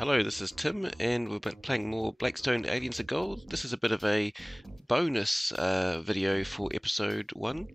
Hello, this is Tim, and we're playing more Blake Stone Aliens of Gold. This is a bit of a bonus uh, video for episode 1.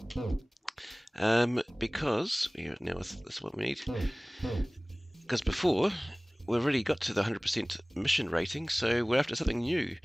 Um, because, yeah, now this is what we need. Because before, we've already got to the 100% mission rating, so we're after something new.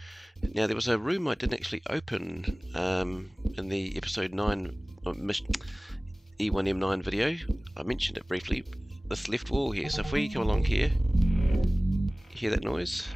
Now, there was a room I didn't actually open um, in the episode 9 uh, mission, E1M9 video. I mentioned it briefly. This left wall here. So if we come along here, hear that noise?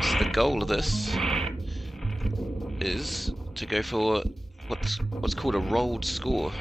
So the goal of this is to go for what's what's called a rolled score.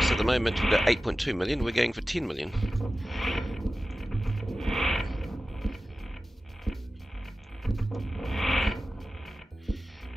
So at the moment we've got 8.2 million, we're going for 10 million.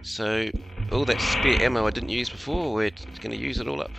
So all that spare ammo I didn't use before, we're going to use it all up.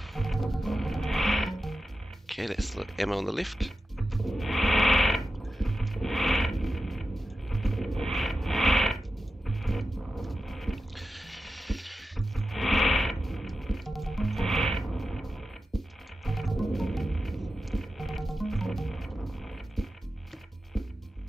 Okay, that's the ammo on the left.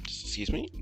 Excuse me.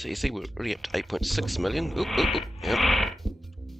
So you see we're already up to 8.6 million. Oop, oop, oop. Yep.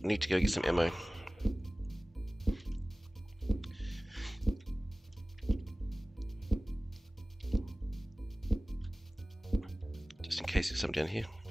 Need to go get some ammo. Just in case there's some down here. Here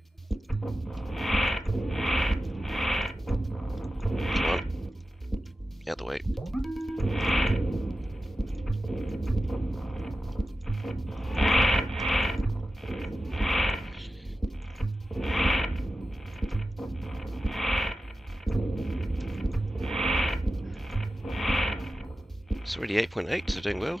It's already 8.8, so doing well.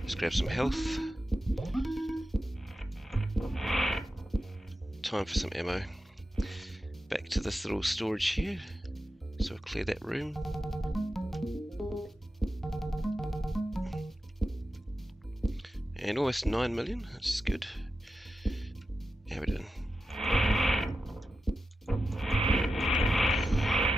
Let's grab some health. Time for some ammo. Back to this little storage here. So I'll clear that room. And almost 9 million, that's good.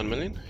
9 million.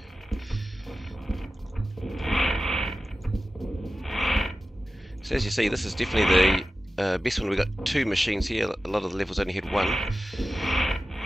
So as you see, this is definitely the uh, best one. We've got two machines here. A lot of the levels only had one.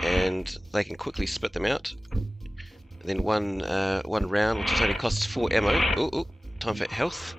And they can quickly spit them out. And then one uh, one round, which only costs four ammo. Ooh, ooh, time for health.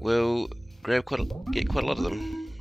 We'll grab quite a, get quite a lot of them.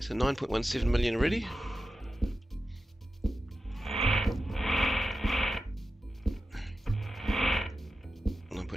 So 9.17 million already.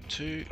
Point two.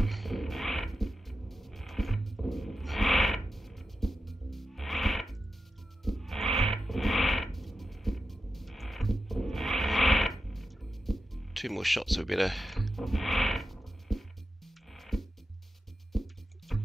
Two more shots, we better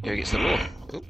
go get some more. Oop.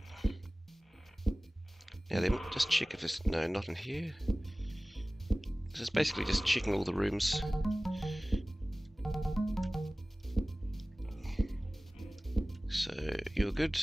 Now then, just check if there's no, not in here. Is basically just checking all the rooms. You're good.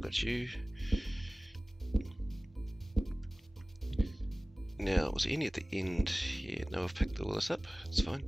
Got you. Now, was any at the end here? No, I've picked all this up. It's fine.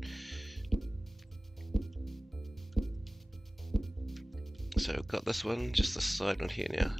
So got this one, just the side one here now.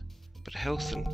But health and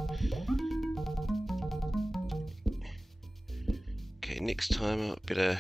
Okay, next time I better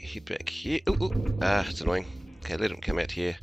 head back here. Ooh. Ah, it's annoying. Okay, let him come out here.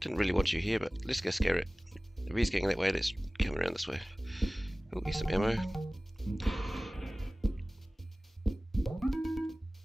Didn't really want you here, but let's go scare it. If he's going that way, let's come around this way. Oh, here's some ammo.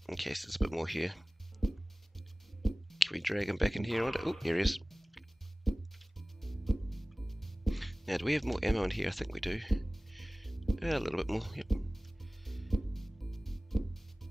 In case there's a bit more here. Can we drag him back in here, oh, here he is. Now, do we have more ammo in here? I think we do. Uh, a little bit more, yep.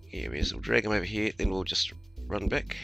Here he is. We'll drag him over here, then we'll just run back.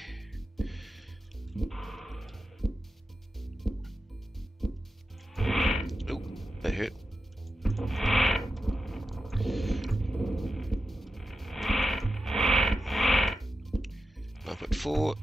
Four.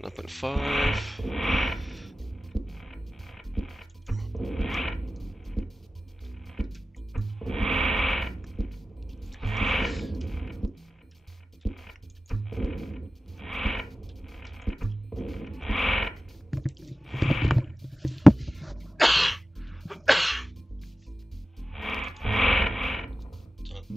Nine point five.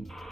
Mm-hmm.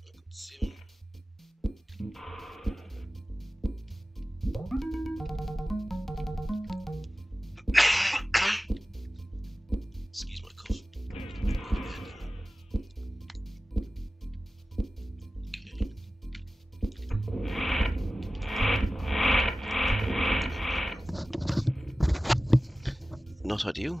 Not ideal.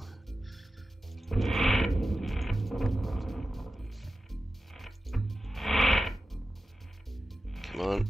Come on.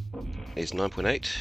He's 9.8.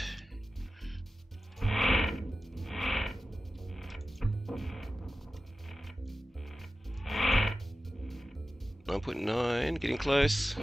Nine point nine, getting close.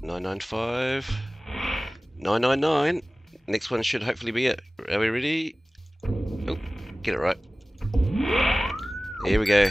Nine nine five. Nine nine nine. Next one should hopefully be it. Are we ready? Oh, get it right. Here we go.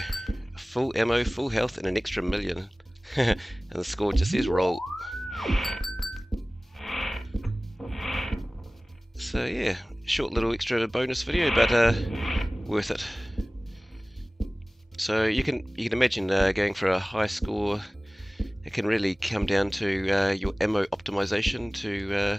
Full ammo, full health, and an extra million. and the score just says roll. So yeah, short little extra bonus video, but uh, worth it. So you can you can imagine uh, going for a high score. It can really come down to uh, your ammo optimization to uh,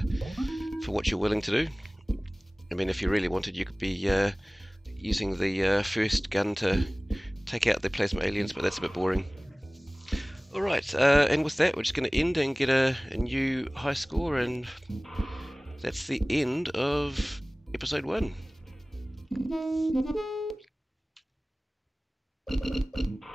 for what you're willing to do. I mean, if you really wanted, you could be uh, using the uh, first gun to take out the plasma aliens, but that's a bit boring. Alright, uh, and with that, we're just going to end and get a, a new high score, and that's the end of episode one.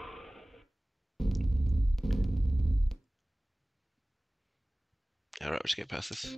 Alright, we'll just get past this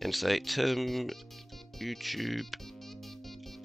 and say Tim YouTube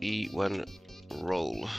E1 roll.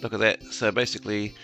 Look at that. So basically,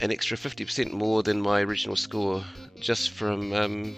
an extra 50% more than my original score just from um,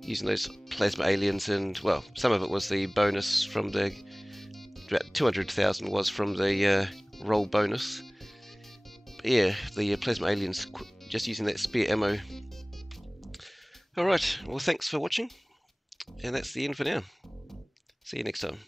using those plasma aliens and well some of it was the bonus from the about 200,000 was from the uh, roll bonus but yeah the plasma aliens just using that spare ammo alright well thanks for watching. And that's the end for now. See you next time